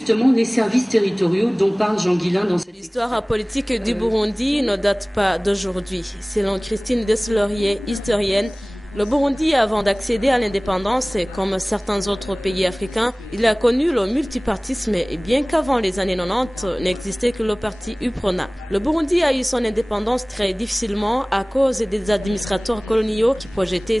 Justement, les services territoriaux dont parle Jean Guillain dans cette L'histoire politique du Burundi ne date pas d'aujourd'hui. Selon Christine Deslaurier, historienne, le Burundi, avant d'accéder à l'indépendance, comme certains autres pays africains, il a connu le multipartisme et bien qu'avant les années 90 n'existait que le parti UPRONA. Le Burundi a eu son indépendance très difficilement à cause des administrateurs coloniaux qui projetaient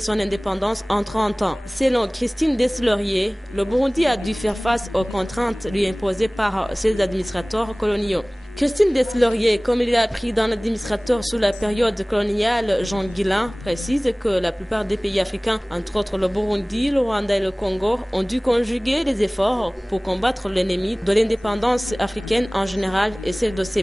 son indépendance en 30 ans. Selon Christine Deslaurier, le Burundi a dû faire face aux contraintes lui imposées par ses administrateurs coloniaux. Christine Deslaurier, comme il a appris dans l'administrateur sous la période coloniale, Jean Guillain, précise que la plupart des pays africains, entre autres le Burundi, le Rwanda et le Congo, ont dû conjuguer les efforts pour combattre l'ennemi de l'indépendance africaine en général et celle de ces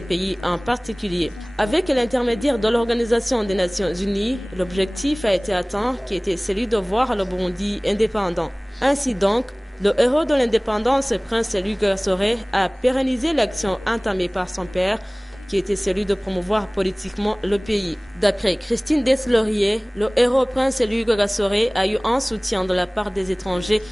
pays en particulier. Avec l'intermédiaire de l'Organisation des Nations Unies, l'objectif a été atteint qui était celui de voir le Burundi indépendant. Ainsi donc, le héros de l'indépendance, Prince Luc Gassoré, a pérennisé l'action entamée par son père, qui était celui de promouvoir politiquement le pays. D'après Christine Deslaurier, le héros Prince Luc Gassoré a eu un soutien de la part des étrangers,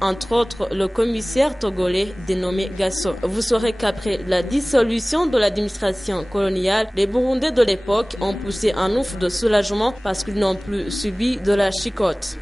entre autres le commissaire togolais dénommé Gasso. Vous saurez qu'après la dissolution de l'administration coloniale, les Burundais de l'époque ont poussé un ouf de soulagement parce qu'ils n'ont plus subi de la chicote.